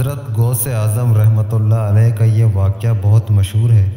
हज़रत गौस आज़म अलैह का ये वाक़ बहुत मशहूर है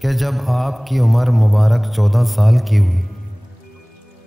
कि जब आपकी उम्र मुबारक चौदह साल की हुई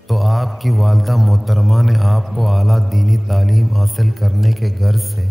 तो आपकी वालदा मोहतरमा ने आपको आला दीनी तालीम हासिल करने के गर्ज से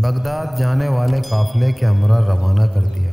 बगदाद जाने वाले काफ़िले के हमरा रवाना कर दिया।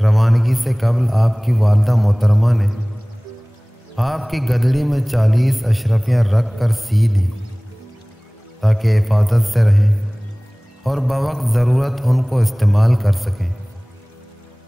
रवानगी से कबल आपकी वालदा मोहतरमा ने आपकी गदड़ी में चालीस अशरफियाँ रख कर सी दी। ताकि हिफाजत से रहें और बवक्त ज़रूरत उनको इस्तेमाल कर सकें।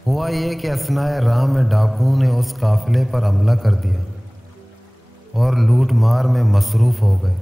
हुआ ये कि असनाए राह में डाकुओं ने उस काफ़िले पर हमला कर दिया और लूट मार में मसरूफ़ हो गए।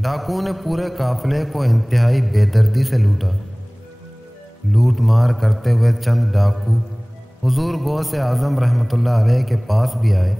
डाकुओं ने पूरे काफ़िले को इंतहाई बेदर्दी से लूटा। लूट मार करते हुए चंद डाकू हुजूर गौ से आज़म रहमतुल्लाह अलैह के पास भी आए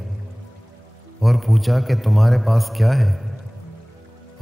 और पूछा कि तुम्हारे पास क्या है?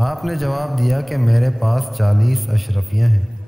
आपने जवाब दिया कि मेरे पास चालीस अशरफियाँ हैं।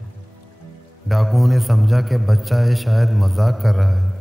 डाकुओं ने समझा कि बच्चा ये शायद मज़ाक कर रहा है।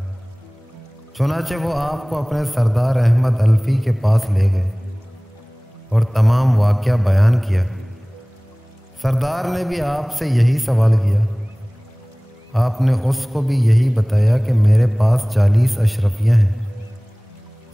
चुनाचे वो आपको अपने सरदार अहमद अल्फ़ी के पास ले गए और तमाम वाक़ बयान किया। सरदार ने भी आपसे यही सवाल किया। आपने उसको भी यही बताया कि मेरे पास चालीस अशरफियाँ हैं।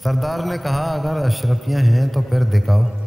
सरदार ने कहा, अगर अशरफियाँ हैं तो फिर दिखाओ।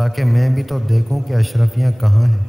ताकि मैं भी तो देखूँ कि अशरफियाँ कहाँ हैं।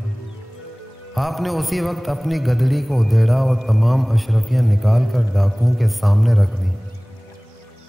आपने उसी वक्त अपनी गदड़ी को उधेड़ा और तमाम अशरफियाँ निकाल कर डाकुओं के सामने रख दी।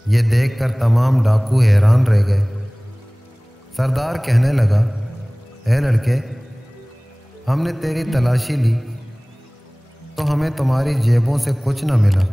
ये देख कर तमाम डाकू हैरान रह गए। सरदार कहने लगा, ए लड़के, हमने तेरी तलाशी ली तो हमें तुम्हारी जेबों से कुछ ना मिला।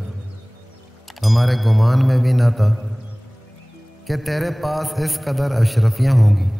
हमारे गुमान में भी ना था कि तेरे पास इस कदर अशरफियाँ होंगी।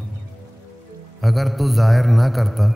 अगर तू ज़ाहिर ना करता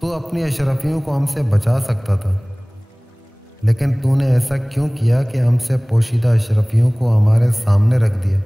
तो अपनी अशरफियों को हमसे बचा सकता था। लेकिन तूने ऐसा क्यों किया कि हमसे पोशीदा अशरफियों को हमारे सामने रख दिया?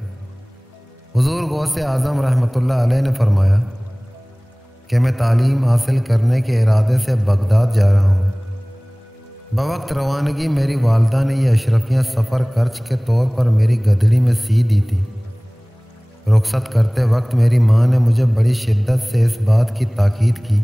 हुजूर गौस आज़म रहमतुल्लाह अलैह ने फरमाया कि मैं तालीम हासिल करने के इरादे से बगदाद जा रहा हूँ। बवक्त रवानगी मेरी वालदा ने यह अशरफियाँ सफ़र कर्ज के तौर पर मेरी गदड़ी में सी दी थी। रुखसत करते वक्त मेरी माँ ने मुझे बड़ी शिद्दत से इस बात की ताकीद की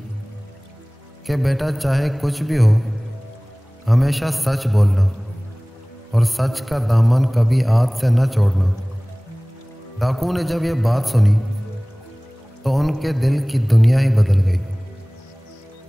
कि बेटा, चाहे कुछ भी हो, हमेशा सच बोलना और सच का दामन कभी हाथ से न छोड़ना। डाकू ने जब ये बात सुनी तो उनके दिल की दुनिया ही बदल गई।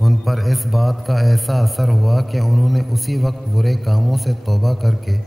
उन पर इस बात का ऐसा असर हुआ कि उन्होंने उसी वक्त बुरे कामों से तोबा करके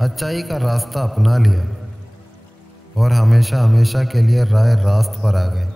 अच्छाई का रास्ता अपना लिया। और हमेशा हमेशा के लिए राय रास्त पर आ गए।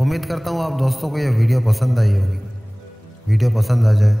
उम्मीद करता हूँ आप दोस्तों को यह वीडियो पसंद आई होगी। वीडियो पसंद आ जाए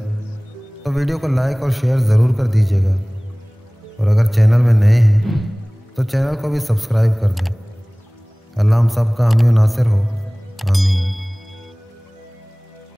तो वीडियो को लाइक और शेयर ज़रूर कर दीजिएगा। और अगर चैनल में नए हैं तो चैनल को भी सब्सक्राइब कर दें। अल्लाह हम सब का आमिर नासिर हो। आमीन।